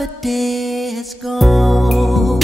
another day is gone.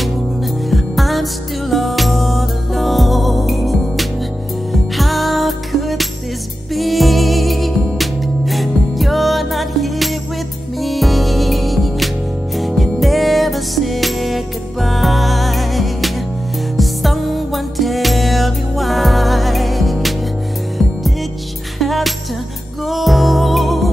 I'm still.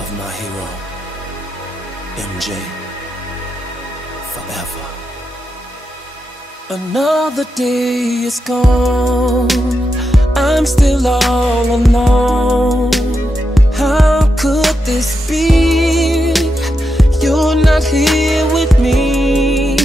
of my hero, MJ, forever. Another day is gone, I'm still all alone. How could this be? You're not here with me,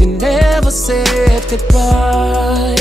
you never said goodbye.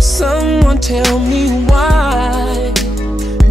Someone tell me why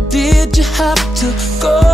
did you have to go?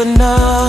Other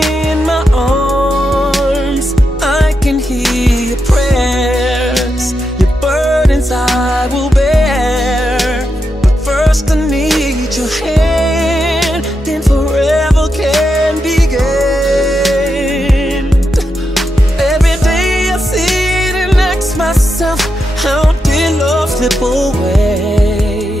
slip away?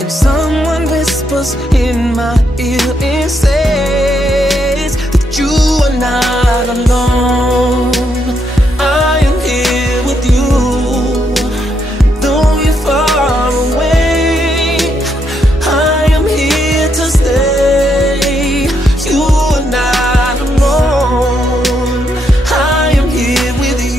And someone whispers